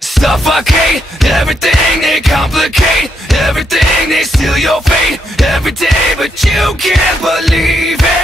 Suffocate everything they complicate Everything they steal your fate Every day but you can't believe it.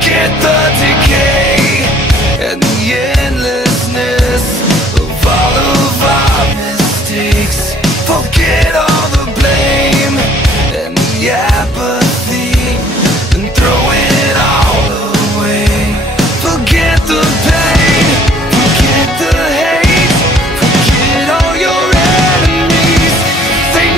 get the decay and the end.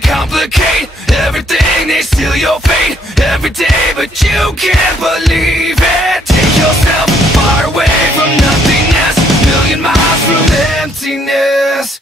complicate everything. They steal your fate every day But you can't believe it. Take yourself far away from nothingness. Million miles from emptiness.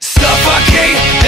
Suffocate